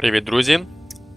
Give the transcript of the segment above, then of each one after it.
Привіт, друзі!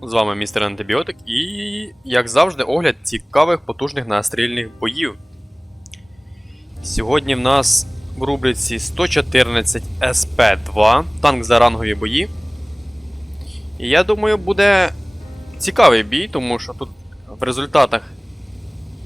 З вами містер Антибіотик і, як завжди, огляд цікавих потужних настрільних боїв. Сьогодні в нас в рубриці 114 СП2 танк за рангові бої. І я думаю, буде цікавий бій, тому що тут в результатах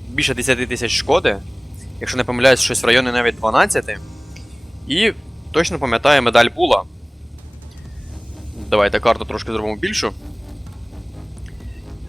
більше 10 тисяч шкоди. Якщо не помиляюсь, щось в районі навіть 12. І точно пам'ятаю медаль Була. Давайте карту трошки зробимо більшу.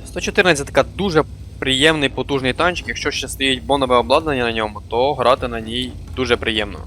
114 така дуже приємний потужний танчик. Якщо ще стоїть бонове обладнання на ньому, то грати на ній дуже приємно.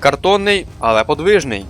Картонний, але подвижний.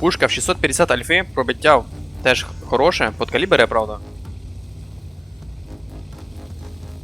Пушка в 650 альфи, пробиття теж хороше, подкалібере, правда.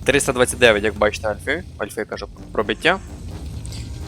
329, як бачите, альфи. Альфи кажу, пробиття.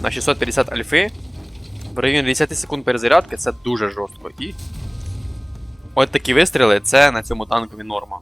На 650 альфи в районі 10 секунд перезарядки це дуже жорстко. І. От такі вистріли це на цьому танкові норма.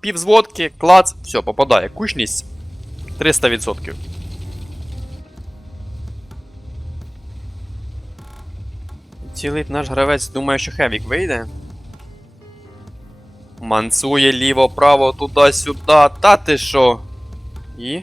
Півзводки, клац, все, попадає. Кучність 300%. Цілий наш гравець думає, що Хевік вийде. Мансує ліво-право, туди-сюди. Та ти що? І.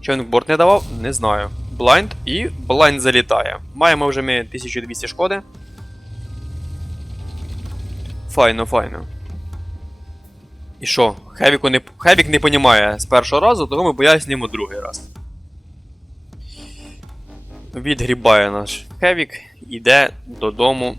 Що він в борт не давав? Не знаю. Блайнд і блайнд залітає. Маємо вже ми 1200 шкоди. Файно, файно. І що? Хевіку не, Хевік не понімає з першого разу, тому ми пояснюємо другий раз. Відгрібає наш Хевік, іде додому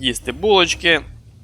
їсти булочки,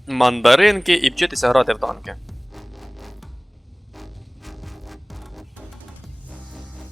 мандаринки і вчитися грати в танки.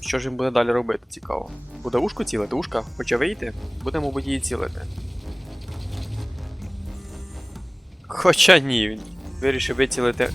Що ж він буде далі робити, цікаво. Буде ушку цілити, ушка хоче вийти, будемо мабуть, її цілити. Хоча ні, він вирішив вицілити.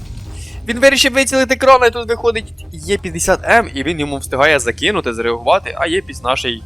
Він вирішив вицілити крона, і тут виходить Є50М, і він йому встигає закинути, зреагувати, а Єпіс наший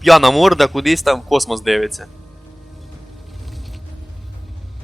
п'яна морда кудись там в космос дивиться.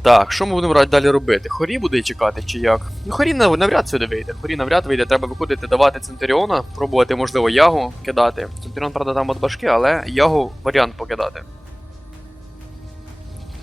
Так, що ми будемо далі робити? Хорі буде чекати чи як? Ну, Хорі навряд сюди вийде. Хорі навряд вийде, треба виходити давати Центуріона, пробувати, можливо, ягу кидати. Центуріон, правда, там от башки, але ягу варіант покидати.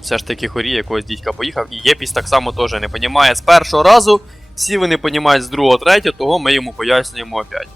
Все ж таки хорі якогось дідька поїхав, і Єпіс так само теж не понімає з першого разу. Всі вони понімають з другого, третього, того ми йому пояснюємо опять.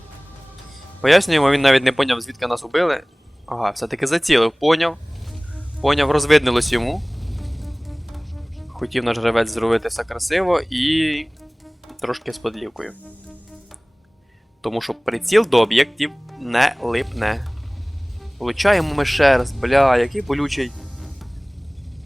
Пояснюємо, він навіть не поняв, звідки нас убили. Ага, все-таки зацілив, поняв. Поняв, розвиднилось йому. Хотів наш гравець зробити все красиво і трошки з подлівкою. Тому що приціл до об'єктів не липне. Получаємо ми ще раз, бля, який болючий.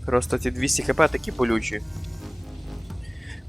Просто ці 200 хп такі болючі.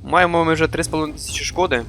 Маємо ми вже 3,5 тисячі шкоди.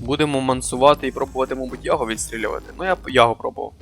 Будемо мансувати і пробувати, мабуть, ягу відстрілювати. Ну я б пробував.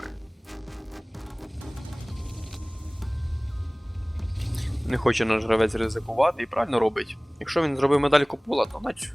Не хоче наш гравець ризикувати і правильно робить. Якщо він зробив медальку пула, то значить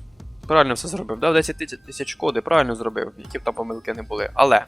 правильно все зробив. Дав 10 тисяч- шкоди, правильно зробив, які б там помилки не були. Але.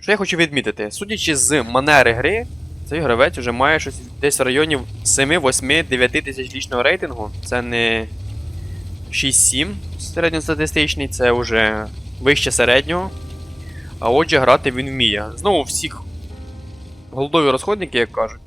Що я хочу відмітити, судячи з манери гри, цей гравець вже має щось десь в районі 7, 8, 9 тисяч лічного рейтингу. Це не 6-7 середньостатистичний, це вже вище середнього. А отже, грати він вміє. Знову всіх голдові розходники, як кажуть.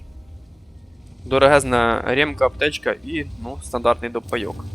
Дорогезна ремка, аптечка і ну, стандартний допайок.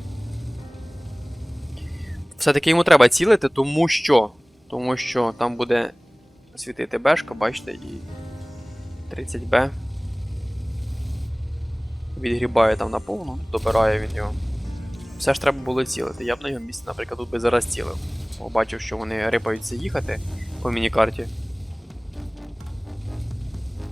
Все-таки йому треба цілити, тому що. Тому що там буде світити бешка, бачите, і 30Б. Відгрібає там на повну, добирає він його. Все ж треба було цілити. Я б на його місці, наприклад, тут би зараз цілив. Бо бачив, що вони рипаються їхати по мінікарті.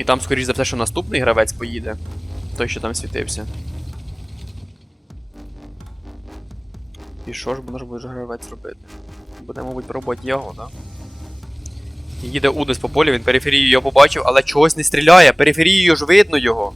І там, скоріш за все, що наступний гравець поїде. Той, що там світився. І що ж буде гравець робити? Буде, мабуть, пробувати його, да? Їде Удес по полю, він периферію його побачив, але чогось не стріляє. Периферією ж видно його.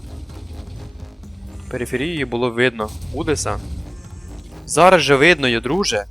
Периферією було видно. Удеса. Зараз же видно його, друже.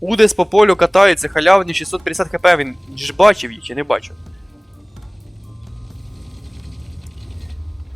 Удес по полю катається, халявні 650 хп, він ж бачив їх чи не бачив.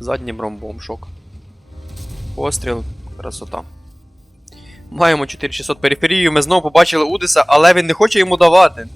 Заднім ромбом шок. Постріл, красота. Маємо 4600 периферію, ми знову побачили Удеса, але він не хоче йому давати.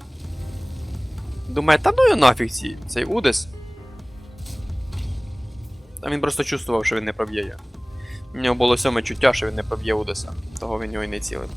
Думає, та ну і нафіг ці, цей Удес. Та він просто чувствував, що він не проб'є його. У нього було сьоме чуття, що він не проб'є Удеса. Того він його і не цілив.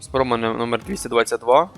Спрома ном- номер 222.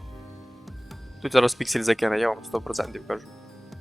Тут зараз піксель закине, я вам 100% кажу.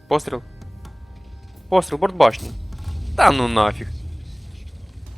Постріл. Постріл, борт башні. Та ну нафіг.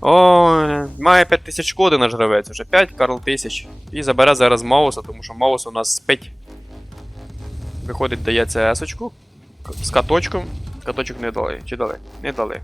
Ой, має 5000 шкоди наш гравець, вже 5 Карл 1000. І забере зараз Мауса, тому що Маус у нас спить. Виходить, дає cs з каточком. Каточок не дали. Чи дали? Не дали.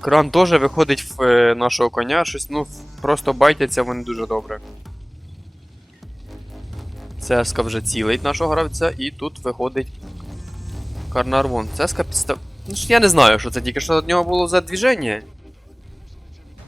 Кран теж виходить в е, нашого коня, щось, ну, просто байтяться вони дуже добре. Цеска вже цілить нашого гравця, і тут виходить Карнарвон. Цеска підстав. Ну я не знаю, що це тільки що від нього було за движення.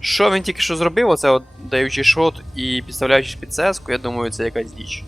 Що він тільки що зробив, оце от даючи шот і підставляючись під цеску, я думаю, це якась діч.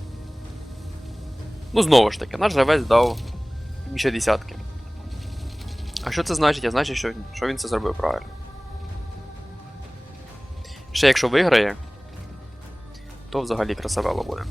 Ну, знову ж таки, наш гравець дав більше десятки. А що це значить? А значить, що, що він це зробив правильно. Ще якщо виграє, то взагалі красавело буде.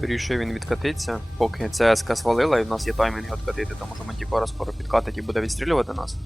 Вирішує він відкатиться, поки ЦСК свалила і в нас є таймінг відкатити, тому що Мантікора скоро підкатить і буде відстрілювати нас.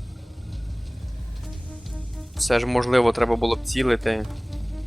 Все ж можливо треба було б цілити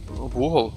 в угол.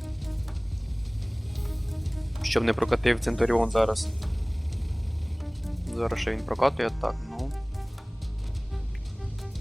Щоб не прокатив Центуріон зараз. Зараз ще він прокатує так, ну.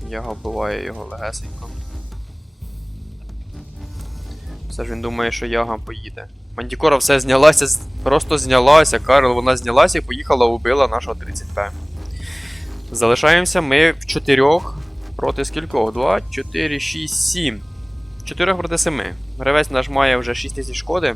Яга вбиває його легесенько. Все ж він думає, що Яга поїде. Мантікора все знялася, просто знялася. Карл, вона знялася і поїхала, убила нашого 30П. Залишаємося ми в чотирьох проти скількох? 2, 4, 6, 7. Чотирьох проти 7. Гравець наш має вже 6000 шкоди.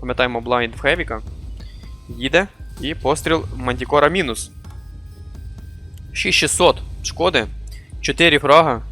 Пам'ятаємо блайнд в Хевіка. Їде. І постріл Мантікора мінус. 6600 шкоди. 4 фрага.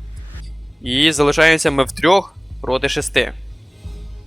І залишаємося ми в трьох проти 6.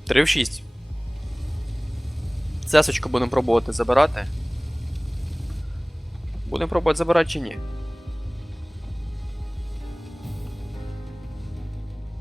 3 в 6. Цесочку будемо пробувати забирати. Будемо пробувати забирати чи ні.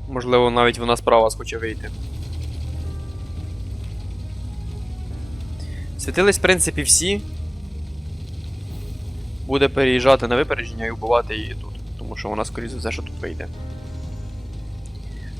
Можливо, навіть вона справа схоче вийти. Світились, в принципі, всі. Буде переїжджати на випередження і вбивати її тут. Тому що вона, скоріше за все, що тут вийде.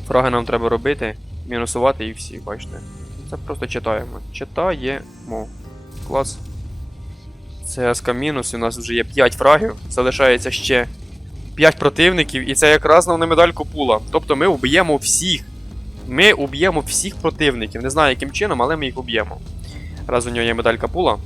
Фраги нам треба робити, мінусувати і всі, бачите. Це просто читаємо. Читаємо. Клас. ЦСК мінус, у нас вже є 5 фрагів, залишається ще 5 противників, і це якраз нам на медальку пула. Тобто ми вб'ємо всіх. Ми уб'ємо всіх противників. Не знаю яким чином, але ми їх уб'ємо. Раз у нього є медалька пула.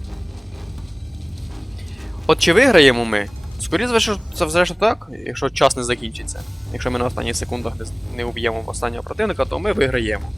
От чи виграємо ми? Скоріше це все так, якщо час не закінчиться. Якщо ми на останніх секундах не уб'ємо останнього противника, то ми виграємо.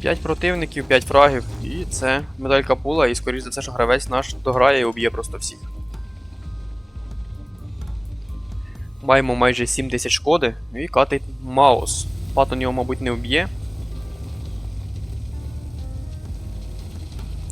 5 противників, 5 фрагів, і це медалька пула, і скоріш за все, що гравець наш дограє і уб'є просто всіх. Маємо майже 7 тисяч шкоди, і катить Маус. Паттон його, мабуть, не вб'є.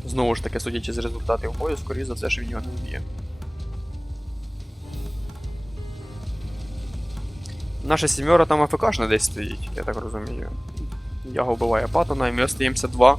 Знову ж таки, судячи з результатів бою, скоріш за все, що він його не вб'є. Наша сімьора там АФКшна десь стоїть, я так розумію. Яга вбиває Паттона, і ми остаємося 2.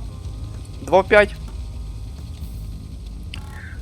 2 в 5.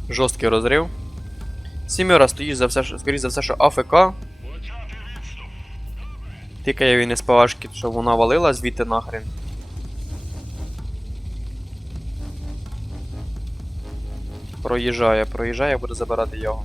Жорсткий розрив. Сімьора стоїть за все, скоріш за все, що АФК. Тикає він із ПАшки, щоб вона валила звідти нахрен. Проїжджає, проїжджає, буде забирати його.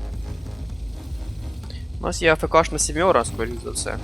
У нас є АФКшна сімьора, скоріш за все.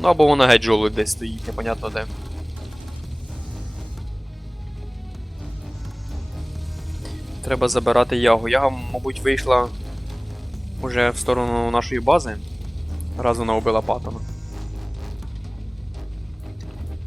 Ну або вона геть десь стоїть, непонятно де. Треба забирати ягу. Яга, мабуть, вийшла уже в сторону нашої бази. Раз вона убила Паттона.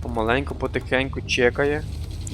Помаленьку, потихеньку чекає.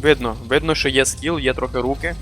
Видно, видно, що є скіл, є трохи руки.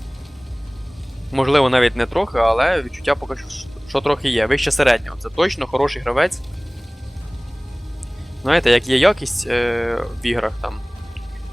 Можливо, навіть не трохи, але відчуття поки що, що трохи є. Вище середнього. Це точно хороший гравець. Знаєте, як є якість е, в іграх там.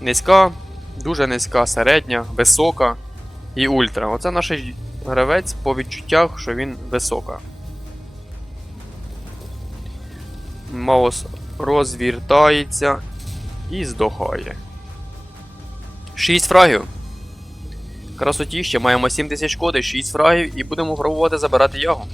Низька, дуже низька, середня, висока і ультра. Оце наш гравець по відчуттях, що він висока. Маус розвертається і здохає. 6 фрагів. Красотіще, маємо 7 тисяч шкоди, 6 фрагів і будемо пробувати забирати ягу.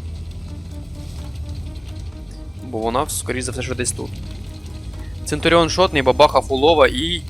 Бо вона, скоріш за все, що десь тут. Центуріон шотний, бабаха фулова і.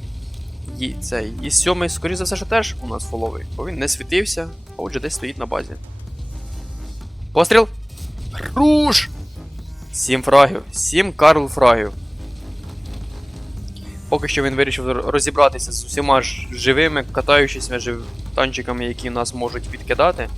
І цей. І сьомий, скоріш за все, що теж у нас фуловий. Бо він не світився, а отже десь стоїть на базі. Постріл! Руш! Сім фрагів. Сім Карл фрагів. Поки що він вирішив розібратися з усіма живими, катаючимися жив... танчиками, які нас можуть відкидати.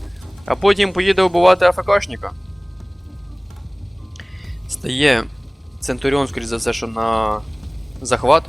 А потім поїде вбивати АФКшника. Стає Центуріон, скоріш за все, що на захват.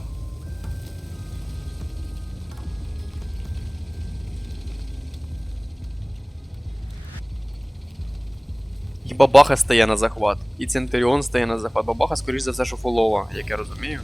Бабаха стає на захват. І Центуріон стає на захват. Бабаха, скоріш за все, що фолова, як я розумію.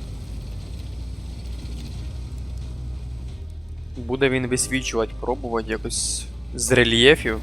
Буде він висвічувати, пробувати якось з рельєфів,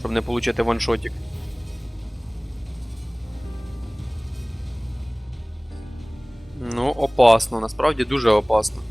щоб не отримати ваншотик. Ну, опасно, насправді дуже опасно.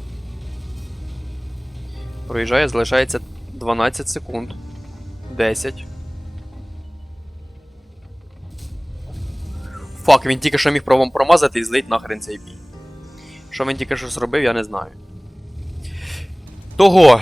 Проїжджає, залишається 12 секунд. 10. Фак, він тільки що міг правом промазати і злить нахрен цей бій. Що він тільки що зробив, я не знаю. Того.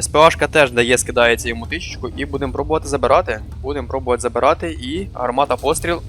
СПАшка теж дає, скидається йому тисячку, і будемо пробувати забирати. Будемо пробувати забирати і гармата постріл.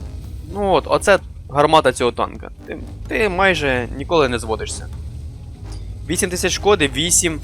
Ну от, оце гармата цього танка. Ти, ти майже ніколи не зводишся. 8 тисяч шкоди, 8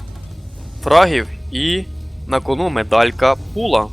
фрагів і на кону медалька пула.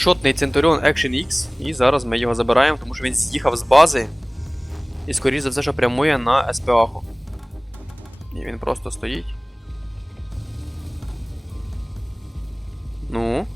Шотний Центуріон Action X, і зараз ми його забираємо, тому що він з'їхав з бази. І скоріш за все, що прямує на СПАху. І він просто стоїть. Ну.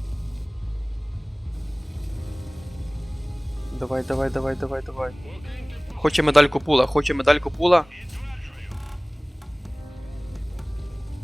Давай, давай, давай, давай, давай. Хоче медальку пула, хоче медальку пула.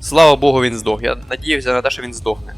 Слава Богу, він здох. Я надіявся на те, що він здохне.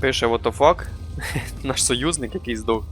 Пише what the fuck. Наш союзник, який здох.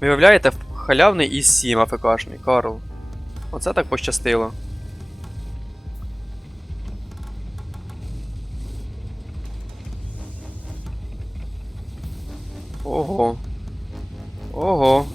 Виявляєте, халявний із 7 АФКшний, Карл. Оце так пощастило. Ого. Ого.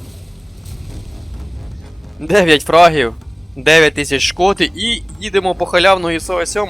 9 фрагів, 9 тисяч шкоди і їдемо по халявного ІСО 7.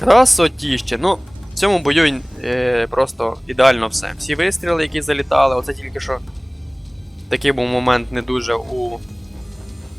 Красотіще. Ну, в цьому бою е, просто ідеально все. Всі вистріли, які залітали, оце тільки що такий був момент не дуже у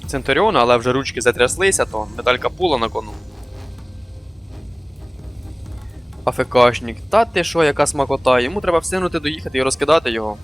Центуріона, але вже ручки затряслися, то медалька пула на кону. АФКшник. Та ти що, яка смакота? Йому треба встигнути доїхати і розкидати його.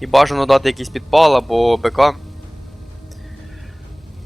І бажано дати якийсь підпал або БК.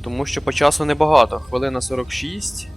Тому що по часу небагато. Хвилина 46.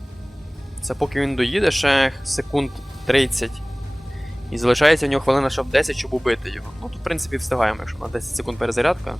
Це поки він доїде ще секунд 30. І залишається в нього хвилина в 10, щоб убити його. Ну тут, в принципі, встигаємо, якщо на 10 секунд перезарядка.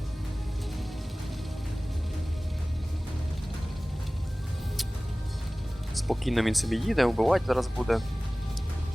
Спокійно він собі їде, вбивати зараз буде.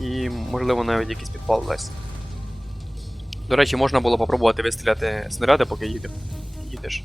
І, можливо, навіть якийсь підпал дасть. До речі, можна було попробувати вистріляти снаряди, поки їде. їдеш.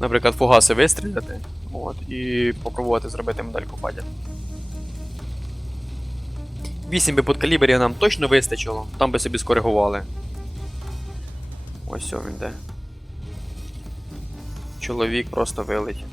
Наприклад, фугаси вистріляти. От, і попробувати зробити медальку падя. 8 би подкаліберів нам точно вистачило, там би собі скоригували. Ось він де. Чоловік просто вилетів.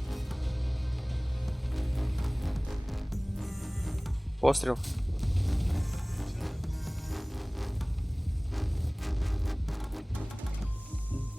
Постріл.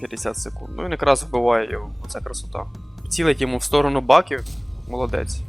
«50 секунд. Ну він якраз вбиває його. Оце красота. Цілить йому в сторону баків. Молодець.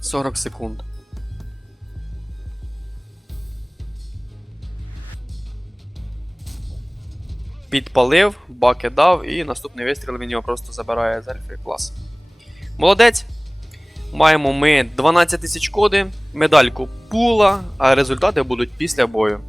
40 секунд. Підпалив, баки дав, і наступний вистріл він його просто забирає з альфи клас. Молодець. Маємо ми 12 тисяч коди, медальку пула, а результати будуть після бою.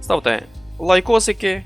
Ставте лайкосики,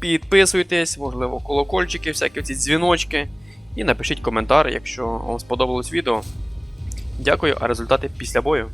підписуйтесь, можливо, колокольчики, всякі ці дзвіночки. І напишіть коментар, якщо вам сподобалось відео. Дякую, а результати після бою.